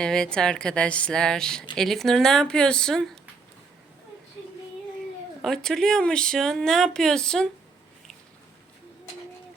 Evet arkadaşlar. Elif Nur ne yapıyorsun? Oturuyormuşsun. Ne yapıyorsun?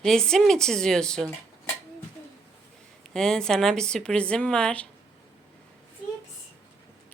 Resim mi çiziyorsun? He, sana bir sürprizim var. Cips.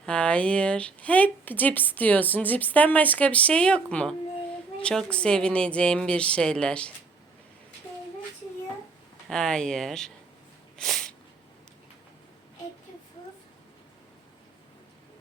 Hayır. Hep cips diyorsun. Cipsten başka bir şey yok mu? Çok sevineceğim bir şeyler. Hayır.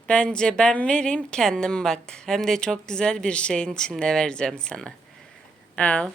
Bence ben vereyim kendim bak. Hem de çok güzel bir şeyin içinde vereceğim sana. Al.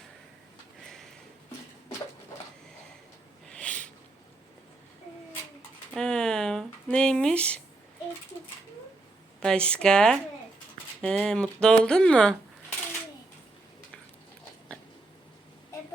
Aa, neymiş? Başka? He, mutlu oldun mu? Evet.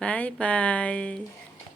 Aboneye